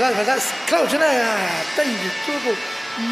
novidades, novidades. Claudineia tem de tudo,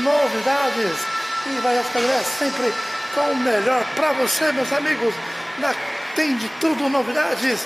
novidades. E vai as Claudineia sempre com o melhor para você, meus amigos. Na, tem de tudo, novidades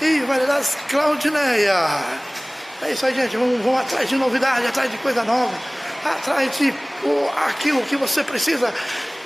e variedades Claudineia. É isso aí, gente. Vamos, vamos atrás de novidade, atrás de coisa nova, atrás de o, aquilo que você precisa,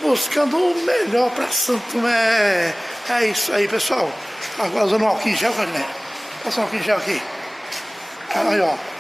buscando o melhor para Santo Mé. É isso aí, pessoal. Agora usando o álcool em gel, Claudineia. Passa o álcool em gel aqui. Aí, ó.